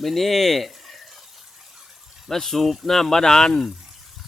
มื่อนี้มาสูบน้ำบาดาล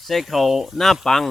ใส่เขาหน้าปัง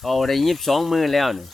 เขาได้ยิบสองมือแล้วนี่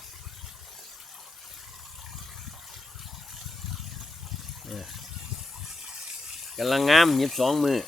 กำลังงามยิบสองมือ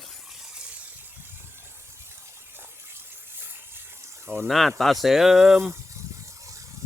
เขาหน้าตาเสริม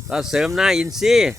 ตาเสริมหน้าอินทรีย์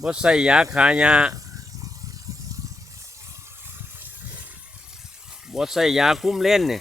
บ่ใส่ยาขายา บดใส่ยาคุ้มเล่นเนี่ย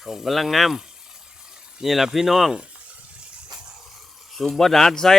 เขากำลังงาม นี่แหละพี่น้อง สูบบดาดใส่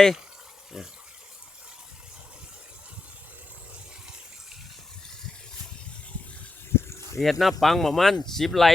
เห็ดหน้าปังประมาณสิบไหล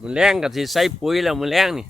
มือแรงกับสิใส่ปุ๋ยแล้วมือแรงนี่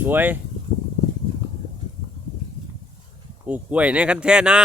สวยๆ ปลูกกล้วยในคันแท่นา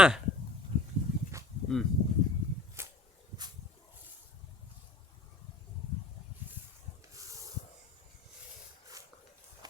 อืม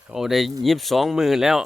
เขาได้ยิบสองมือแล้ว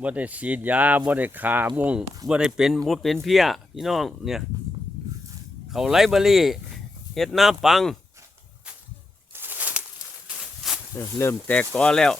บ่ได้ฉีดยาบ่ได้ขาม่วงบ่ได้เป็นบ่เป็นเพี้ยพี่น้องเนี่ย เขาไลเบอรี่เฮ็ดน้ำปัง เริ่มแตกกอแล้ว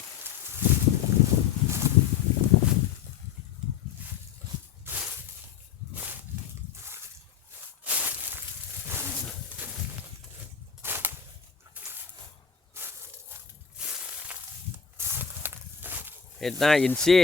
เห็ดหน้าอินซี